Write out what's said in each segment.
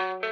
Thank you.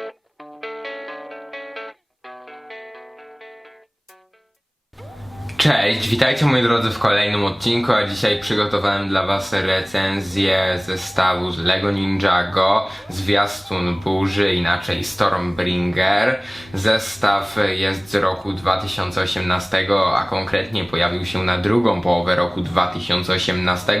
Cześć, witajcie moi drodzy w kolejnym odcinku, a dzisiaj przygotowałem dla was recenzję zestawu z Lego Ninjago, zwiastun burzy, inaczej Stormbringer. Zestaw jest z roku 2018, a konkretnie pojawił się na drugą połowę roku 2018.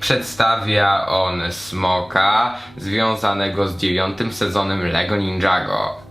Przedstawia on Smoka, związanego z dziewiątym sezonem Lego Ninjago.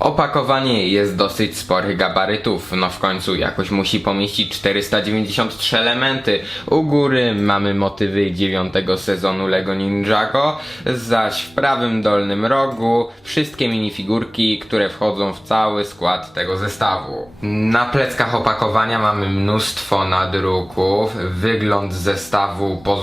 Opakowanie jest dosyć sporych gabarytów, no w końcu jakoś musi pomieścić 493 elementy. U góry mamy motywy dziewiątego sezonu Lego Ninjago, zaś w prawym dolnym rogu wszystkie minifigurki, które wchodzą w cały skład tego zestawu. Na pleckach opakowania mamy mnóstwo nadruków, wygląd zestawu po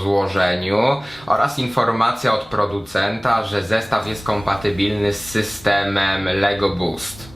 złożeniu oraz informacja od producenta, że zestaw jest kompatybilny z systemem Lego Boost.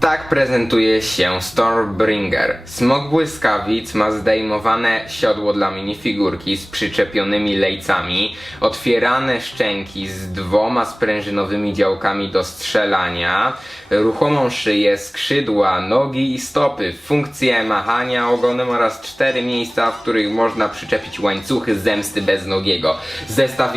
Tak prezentuje się Stormbringer. Smok błyskawic ma zdejmowane siodło dla minifigurki z przyczepionymi lejcami, otwierane szczęki z dwoma sprężynowymi działkami do strzelania, ruchomą szyję, skrzydła, nogi i stopy, funkcję machania ogonem oraz cztery miejsca, w których można przyczepić łańcuchy zemsty beznogiego. Zestaw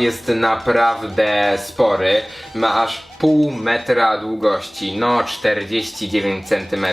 jest naprawdę spory, ma aż pół metra długości, no 49 cm,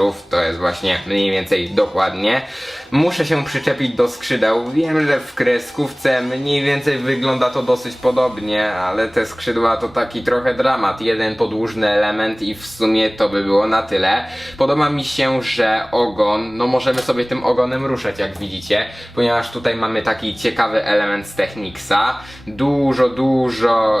to jest właśnie mniej więcej dokładnie. Muszę się przyczepić do skrzydeł. Wiem, że w kreskówce mniej więcej wygląda to dosyć podobnie, ale te skrzydła to taki trochę dramat. Jeden podłużny element i w sumie to by było na tyle. Podoba mi się, że ogon, no możemy sobie tym ogonem ruszać, jak widzicie, ponieważ tutaj mamy taki ciekawy element z Technicsa. Dużo, dużo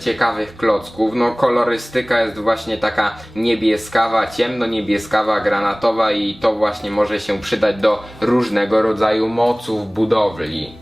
ciekawych klocków. No kolorystyka jest właśnie taka niebieskawa, ciemno-niebieskawa, granatowa i to właśnie może się przydać do różnego rodzaju moców budowli.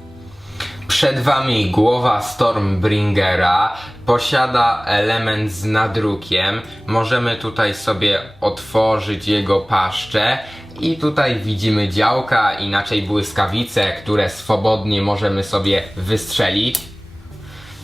Przed wami głowa Stormbringera posiada element z nadrukiem. Możemy tutaj sobie otworzyć jego paszczę. I tutaj widzimy działka, inaczej błyskawice, które swobodnie możemy sobie wystrzelić.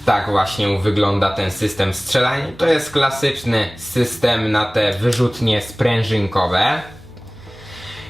Tak właśnie wygląda ten system strzelania. To jest klasyczny system na te wyrzutnie sprężynkowe.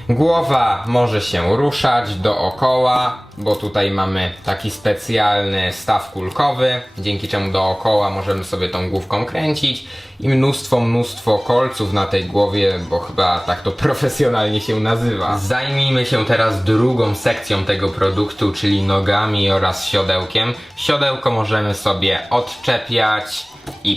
Głowa może się ruszać dookoła, bo tutaj mamy taki specjalny staw kulkowy, dzięki czemu dookoła możemy sobie tą główką kręcić i mnóstwo, mnóstwo kolców na tej głowie, bo chyba tak to profesjonalnie się nazywa. Zajmijmy się teraz drugą sekcją tego produktu, czyli nogami oraz siodełkiem. Siodełko możemy sobie odczepiać i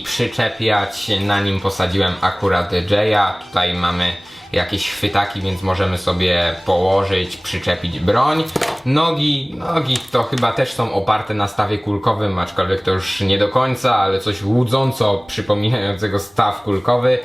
przyczepiać. Na nim posadziłem akurat Jaya. Tutaj mamy jakieś chwytaki, więc możemy sobie położyć, przyczepić broń. Nogi, nogi to chyba też są oparte na stawie kulkowym, aczkolwiek to już nie do końca, ale coś łudząco przypominającego staw kulkowy.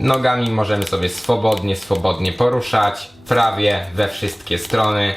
Nogami możemy sobie swobodnie, swobodnie poruszać, prawie we wszystkie strony,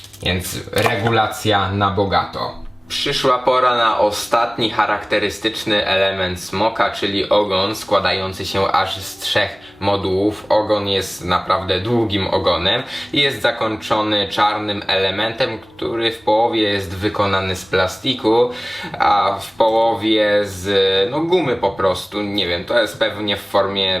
więc regulacja na bogato. Przyszła pora na ostatni charakterystyczny element smoka, czyli ogon składający się aż z trzech modułów. Ogon jest naprawdę długim ogonem i jest zakończony czarnym elementem, który w połowie jest wykonany z plastiku, a w połowie z no, gumy po prostu. Nie wiem, to jest pewnie w formie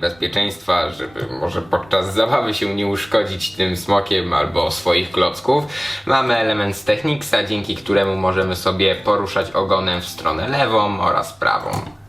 bezpieczeństwa, żeby może podczas zabawy się nie uszkodzić tym smokiem albo swoich klocków. Mamy element z Technicsa, dzięki któremu możemy sobie poruszać ogonem w stronę lewą oraz prawą.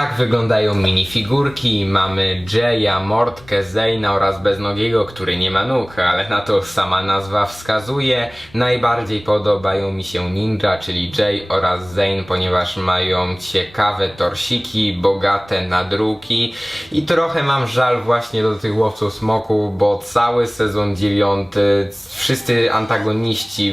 Tak wyglądają minifigurki. Mamy Jaya, Mordkę, Zayna oraz Beznogiego, który nie ma nóg, ale na to sama nazwa wskazuje. Najbardziej podobają mi się Ninja, czyli Jay oraz Zane, ponieważ mają ciekawe torsiki, bogate nadruki i trochę mam żal właśnie do tych łowców smoków, bo cały sezon dziewiąty, wszyscy antagoniści,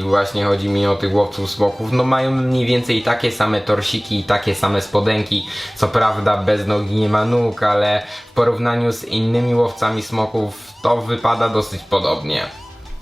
właśnie chodzi mi o tych łowców smoków, no mają mniej więcej takie same torsiki i takie same spodenki, co prawda bez nogi nie ma nóg, ale w porównaniu z innymi łowcami smoków to wypada dosyć podobnie.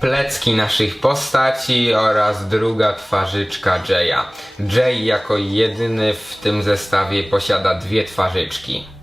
Plecki naszych postaci oraz druga twarzyczka Jaya. Jay jako jedyny w tym zestawie posiada dwie twarzyczki.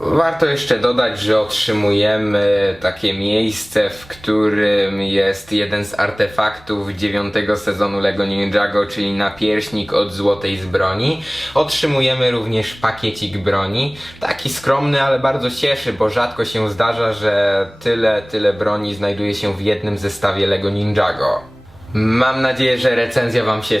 Warto jeszcze dodać, że otrzymujemy takie miejsce, w którym jest jeden z artefaktów dziewiątego sezonu LEGO Ninjago, czyli napierśnik od złotej z broni. Otrzymujemy również pakiecik broni. Taki skromny, ale bardzo cieszy, bo rzadko się zdarza, że tyle, tyle broni znajduje się w jednym zestawie LEGO Ninjago. Mam nadzieję, że recenzja Wam się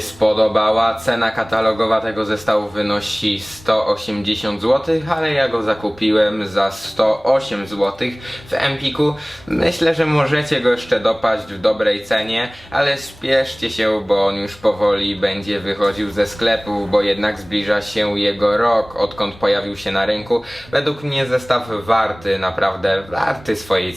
spodobała. Cena katalogowa tego zestawu wynosi 180 zł, ale ja go zakupiłem za 108 zł w Empiku. Myślę, że możecie go jeszcze dopaść w dobrej cenie, ale spieszcie się, bo on już powoli będzie wychodził ze sklepów, bo jednak zbliża się jego rok, odkąd pojawił się na rynku. Według mnie zestaw warty, naprawdę warty swojej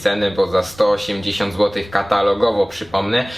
ceny, bo za 180 zł katalogowo, przypomnę,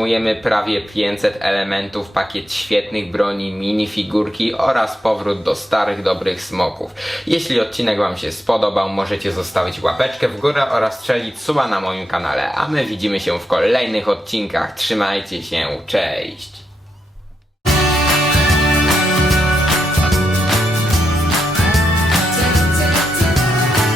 otrzymujemy prawie 500 elementów, pakiet świetnych broni, minifigurki oraz powrót do starych, dobrych smoków. Jeśli odcinek Wam się spodobał, możecie zostawić łapeczkę w górę oraz strzelić suba na moim kanale, a my widzimy się w kolejnych odcinkach. Trzymajcie się, cześć!